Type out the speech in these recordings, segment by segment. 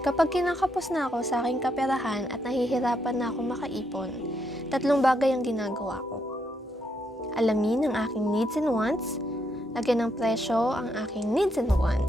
Kapag kinakapos na ako sa aking kaperahan at nahihirapan na ako makaipon, tatlong bagay ang ginagawa ko. Alamin ang aking needs and wants, lagyan ng presyo ang aking needs and wants,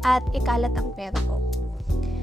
at ikalat ang pera ko.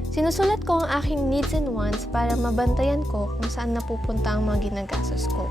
Sinusulat ko ang aking needs and wants para mabantayan ko kung saan napupunta ang mga ginagastos ko.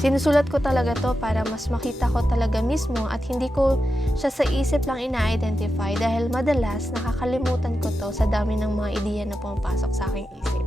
Sinusulat ko talaga to para mas makita ko talaga mismo at hindi ko siya sa isip lang ina-identify dahil madalas nakakalimutan ko to sa dami ng mga ideya na pumapasok sa aking isip.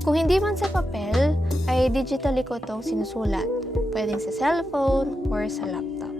Kung hindi man sa papel, ay digitally ko tong sinusulat. Pwedeng sa cellphone or sa laptop.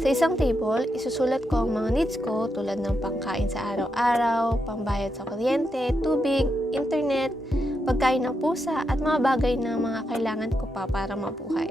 Sa isang table, isusulat ko ang mga needs ko tulad ng pangkain sa araw-araw, pambayad sa kuryente, tubig, internet, pagkain ng pusa at mga bagay na mga kailangan ko pa para mabuhay.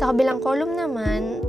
Sa kabilang column naman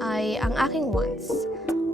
ay ang aking wants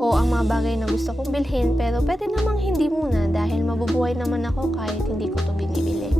o ang mga bagay na gusto kong bilhin pero pwede namang hindi muna dahil mabubuhay naman ako kahit hindi ko to binibili.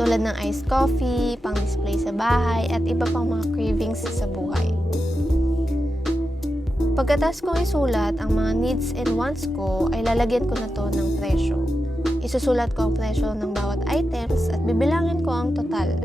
Tulad ng iced coffee, pang display sa bahay at iba pang mga cravings sa buhay. Pagkatas kong isulat ang mga needs and wants ko, ay lalagyan ko na to ng presyo. Isusulat ko ang presyo ng bawat items at bibilangin ko ang total.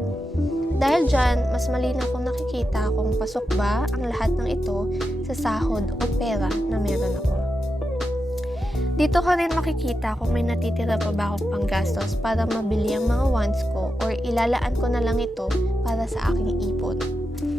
Dahil dyan, mas malinaw kong nakikita kung pasok ba ang lahat ng ito sa sahod o pera na meron ako. Dito ka rin makikita kung may natitira pa ba akong panggastos para mabili ang mga wants ko or ilalaan ko na lang ito para sa aking ipon.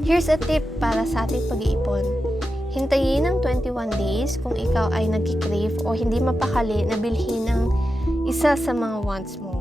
Here's a tip para sa ating pag-iipon. Hintayin ng 21 days kung ikaw ay nagkikrave o hindi mapakali na bilhin ng isa sa mga wants mo.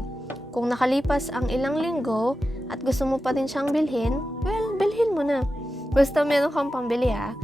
Kung nakalipas ang ilang linggo at gusto mo pa rin siyang bilhin, well, bilhin mo na. Basta meron kang pambili ha.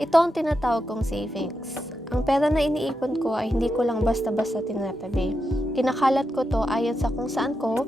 Ito ang tinatawag kong savings. Ang pera na iniipon ko ay hindi ko lang basta-basta tinatabi. Kinakalat ko to ayon sa kung saan ko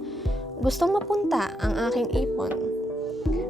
gustong mapunta ang aking ipon.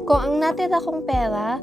Kung ang natira kong pera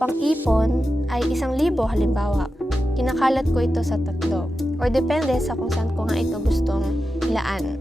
pang-ipon ay isang libo halimbawa, kinakalat ko ito sa tatlo. Or depende sa kung saan ko nga ito gustong ilaan.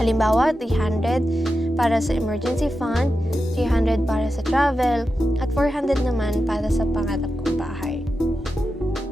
Halimbawa, 300 para sa emergency fund, 300 para sa travel, at 400 naman para sa pangarap kong bahay.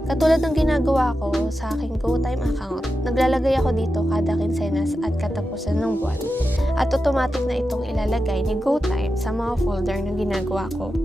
Katulad ng ginagawa ko sa aking GoTime account, naglalagay ako dito kada kinsenas at katapusan ng buwan. At automatic na itong ilalagay ni GoTime sa mga folder na ginagawa ko.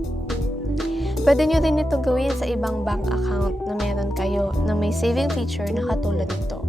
Pwede nyo rin ito gawin sa ibang bank account na meron kayo na may saving feature na katulad nito.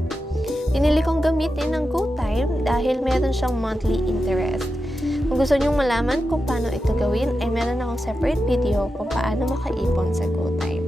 Pinili kong gamitin ng GoTime dahil meron siyang monthly interest. Kung gusto nyong malaman kung paano ito gawin, ay meron akong separate video kung paano makaipon sa GoTime.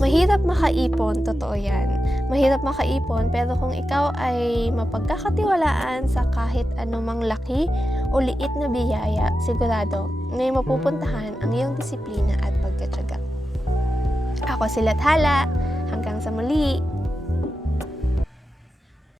Mahirap makaipon, totoo yan. Mahirap makaipon, pero kung ikaw ay mapagkakatiwalaan sa kahit anumang laki o liit na biyaya, sigurado may mapupuntahan ang iyong disiplina at pagkatyaga. Ako si Lathala. Hanggang sa muli.